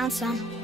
found some.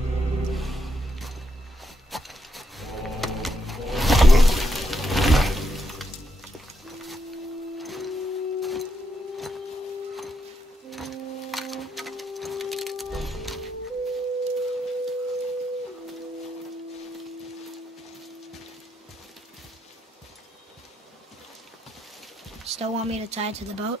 Still want me to tie it to the boat?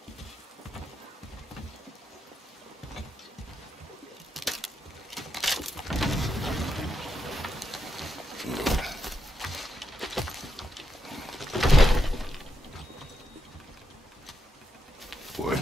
Boy.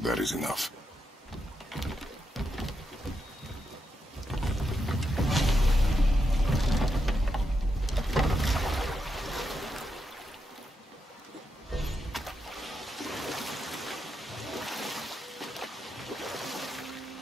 That is enough.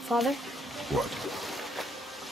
Father, What?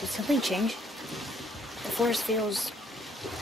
did something changed? The forest feels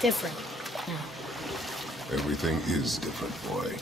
different now. Everything is different, boy.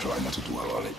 Try not to dwell on it.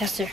Yes, sir.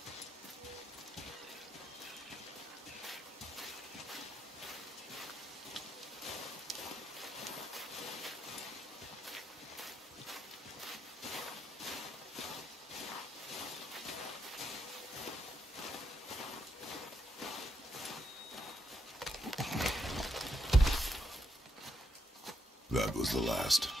That was the last.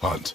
Hunt.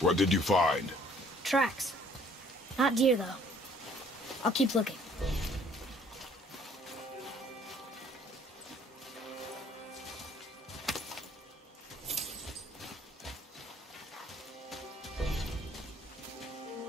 What did you find? Tracks. Not deer, though. I'll keep looking.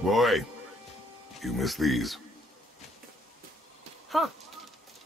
Boy, you missed these. Huh.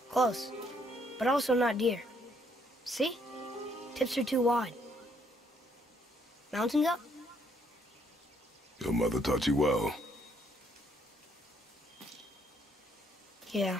Close. But also not deer. Tips are too wide. Mountains up? Your mother taught you well. Yeah.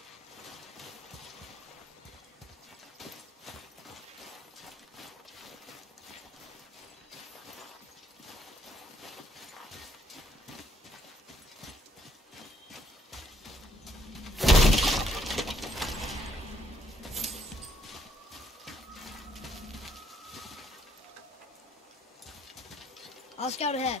I'll scout ahead.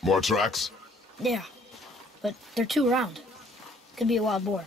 More tracks? Yeah, but they're too round. Could be a wild boar.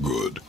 Good.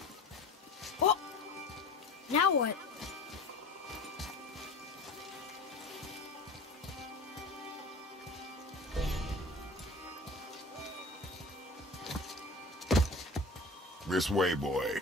This way, boy.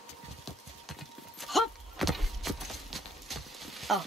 Oh.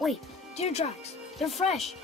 Wait, deer tracks. They're fresh.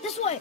This way.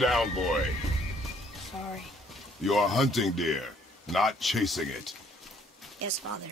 Down, boy. Sorry. You're hunting deer, not chasing it. Yes, father.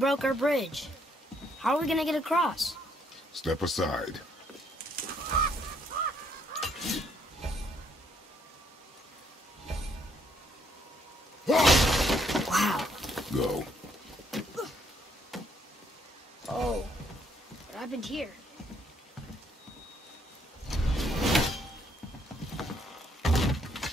Broke our bridge. How are we gonna get across? Step aside.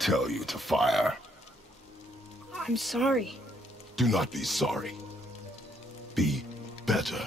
Tell you to fire. I'm sorry. Do not be sorry. Be better.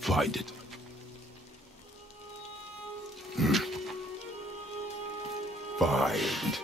Find it. Hmm. Find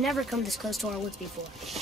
never come this close to our woods before.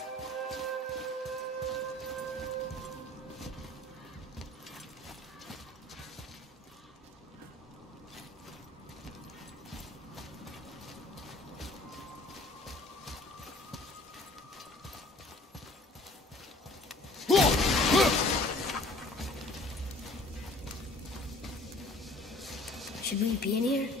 We be in here?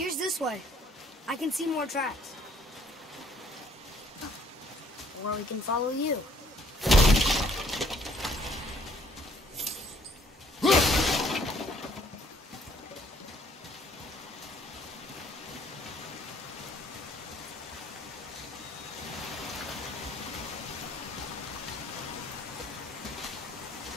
Here's this way. I can see more tracks. Or we can follow you.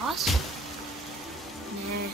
Lost? Nah.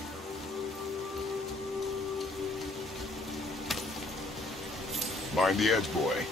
Mind the edge, boy.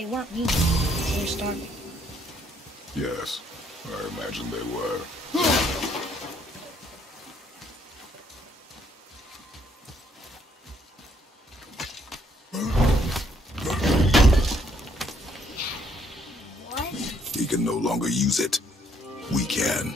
They weren't mean. They were starving. Yes, I imagine they were. What? He can no longer use it. We can.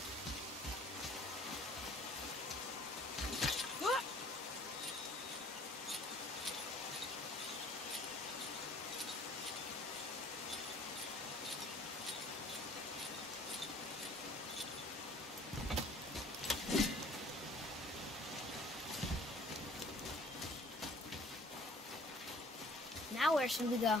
Where should we go?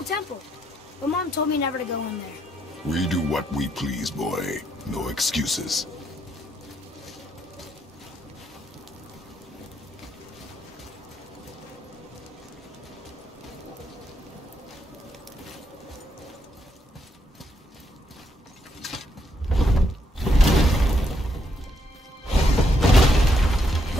The temple. But Mom told me never to go in there. We do what we please, boy. No excuses.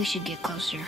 We should get closer.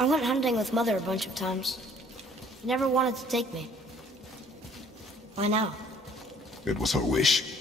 I went hunting with Mother a bunch of times. She never wanted to take me. Why now? It was her wish.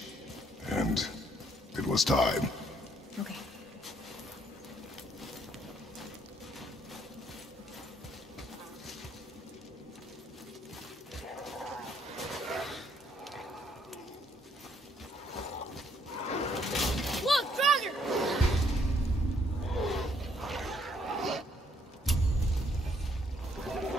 And it was time.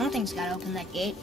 Something's gotta open that gate.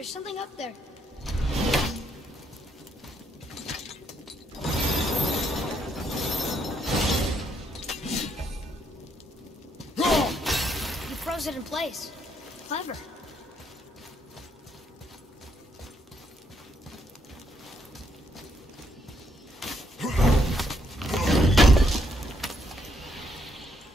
There's something up there. You froze it in place. Clever.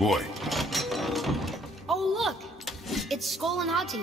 Boy. Oh, look! It's Skoll and Hati,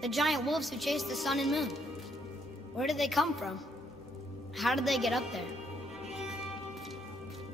the giant wolves who chase the sun and moon. Where did they come from? How did they get up there?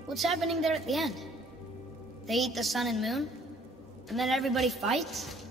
What's happening there at the end? They eat the sun and moon? And then everybody fights?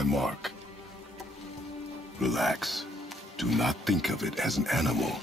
My mark. Relax. Do not think of it as an animal.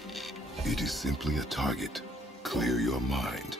It is simply a target. Clear your mind.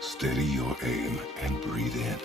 Steady your aim and breathe in.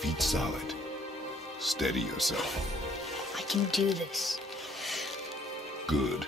Feet solid. Steady yourself. I can do this. Good.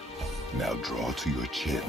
Now draw to your chin.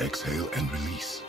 Exhale and release.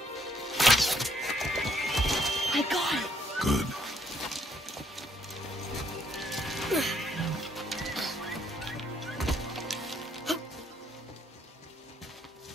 I got it. Good.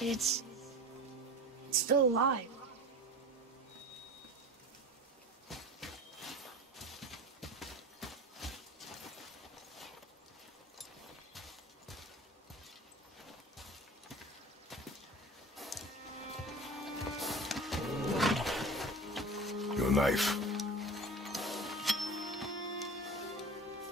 It's... It's still alive.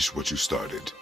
finish what you started.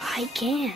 I can.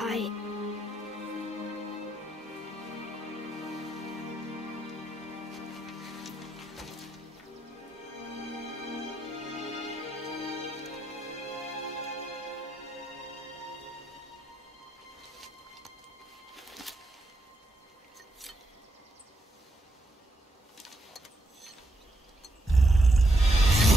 I...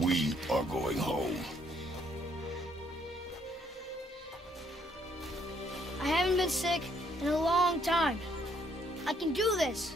We are going home. I haven't been sick in a long time. I can do this.